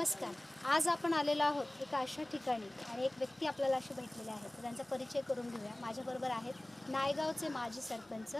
नमस्कार. आज आपण आलेलो आहोत एका अशा ठिकाणी आणि एक व्यक्ती आपल्याला असे भेटलेले आहेत. तर त्यांचा परिचय करून घेऊया. माझ्याबरोबर आहेत नायगावचे माजी सरपंच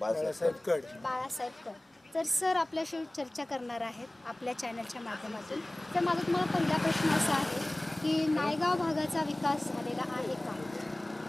बाळासाहेब कड. बाळासाहेब तर सर आपल्याशी चर्चा करणार आहेत आपल्या चॅनलच्या माध्यमातून. तर माझा तुम्हाला पहिला प्रश्न असा आहे की नायगाव भागाचा विकास झालेला आहे का?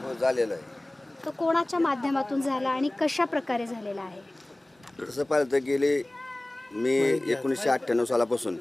हो झालेलं आहे. तो कोणाच्या माध्यमातून झाला आणि कशा प्रकारे झालेला आहे? तसं पाहिलं तर गेले मी एकोणीसशे अठ्ठ्याण्णव सालापासून.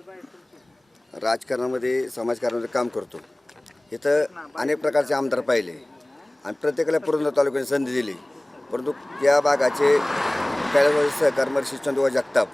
राजकारणामध्ये समाजकारणामध्ये काम करतो. इथं अनेक प्रकारचे आमदार पाहिले. आणि प्रत्येकाला पुरंदर तालुक्याने संधी दिली. परंतु या भागाचे कैलासवासी सहकार मर्शी जगताप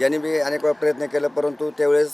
यांनी मी अनेक वेळा प्रयत्न केला परंतु त्यावेळेस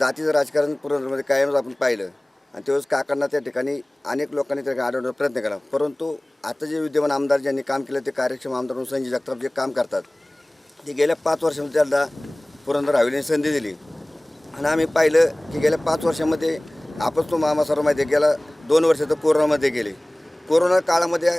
जातीचं राजकारण पुरंदरमध्ये कायमच आपण पाहिलं. आणि त्यावेळेस काकांना त्या ठिकाणी अनेक लोकांनी त्या ठिकाणी प्रयत्न केला. परंतु आता जे विद्यमान आमदार ज्यांनी काम केलं ते कार्यक्षम आमदार म्हणून संजय जगताप जे काम करतात ते गेल्या पाच वर्षामध्ये त्यांना पुरंदर हवेलीने संधी दिली. आणि आम्ही पाहिलं की गेल्या पाच वर्षामध्ये आपण तो मामा सर्व माहिती गेला दोन वर्ष तर कोरोनामध्ये गेले. कोरोना काळामध्ये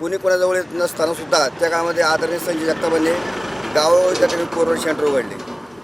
कोणी कोणाजवळ येत नसतानासुद्धा त्या काळामध्ये आदरणीय संजय जगतापांनी गावाच्या त्या ठिकाणी कोरोना सेंटर उघडले.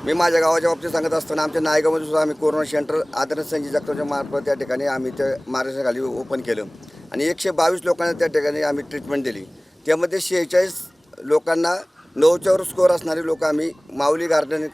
मी माझ्या गावाच्या बाबतीत सांगत असताना आमच्या नायगावमध्ये सुद्धा आम्ही कोरोना सेंटर आदरणीय संजय जगतापच्या मार्फत त्या ठिकाणी आम्ही त्या मार्गदर्शनाखाली ओपन केलं. आणि एकशे बावीस लोकांना त्या ठिकाणी आम्ही ट्रीटमेंट दिली. त्यामध्ये शेहेचाळीस लोकांना नऊच्यावर स्कोअर असणारी लोक आम्ही माऊली गार्डन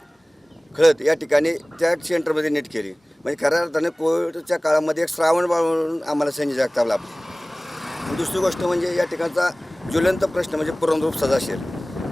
खळत या ठिकाणी त्या सेंटरमध्ये नीट केली. म्हणजे खऱ्या अर्थाने कोविडच्या काळामध्ये एक श्रावण बाळ म्हणून आम्हाला संजय जगताप लाभला. दुसरी गोष्ट म्हणजे या ठिकाणचा ज्वलंत प्रश्न म्हणजे असेल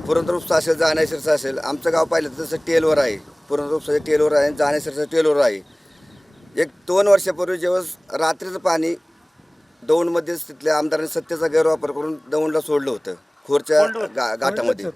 पुरंदर उपसा असेल जाण्याशिरसा असेल आमचं गाव पाहिलं तर तसं टेलवर आहे. पुरंदर उपसाचं टेलवर आहे आणि जाण्याशिरसा टेलवर आहे. एक दोन वर्षापूर्वी जेव्हा रात्रीचं पाणी दौंडमध्येच तिथल्या आमदारांनी सत्तेचा गैरवापर करून दौंडला सोडलं होतं. खोरच्या गा घाटामध्ये.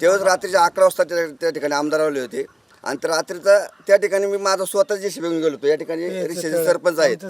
तेव्हाच रात्रीच्या अकरा वाजता त्या त्या ठिकाणी आमदार आले होते. आणि रात्रीचा त्या ठिकाणी मी माझा स्वतः जे घेऊन गेलो होतो. या ठिकाणी रिक्षाचे सरपंच आहेत.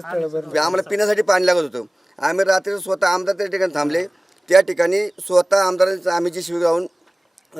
आम्हाला पिण्यासाठी पाणी लागत होतं. आम्ही रात्री स्वतः आमदार त्या ठिकाणी थांबले. त्या ठिकाणी स्वतः आमदारांचं आम्ही जे जाऊन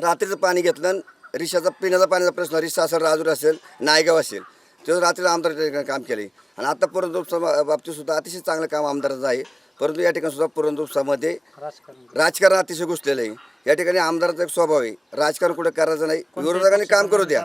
रात्रीचं पाणी घेतलं रिक्षाचा पिण्याचा पाण्याचा प्रश्न रिक्षा असेल राजूर असेल नायगाव असेल तेव्हा रात्री आमदार त्या ठिकाणी काम केले. आणि आता पुरंदर बाबतीत सुद्धा अतिशय चांगलं काम आमदाराचं आहे. परंतु या ठिकाणी सुद्धा पुरंदर राजकारण. अतिशय घुसलेलं आहे. या ठिकाणी आमदाराचा एक स्वभाव आहे. राजकारण कुठं करायचं नाही. विरोधकांनी काम करू द्या.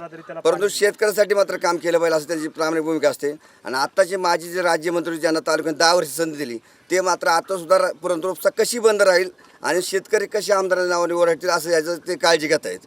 परंतु शेतकऱ्यासाठी मात्र काम केलं पाहिजे असं त्यांची प्रामाणिक भूमिका असते. आणि आत्ताचे माजी जे राज्यमंत्री ज्यांना तालुक्यात दहा वर्ष संधी दिली ते मात्र आता सुद्धा उपसा कशी बंद राहील आणि शेतकरी कशी आमदारांच्या नावाने ओरडतील असं याचं ते काळजी घेत आहेत.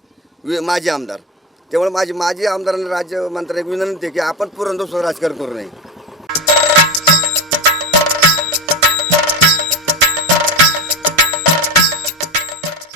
माजी आमदार. त्यामुळे माझी माजी आमदारांना राज्यमंत्र्यांना विनंती आहे की आपण पुरंदर उपसा राजकारण करू नये.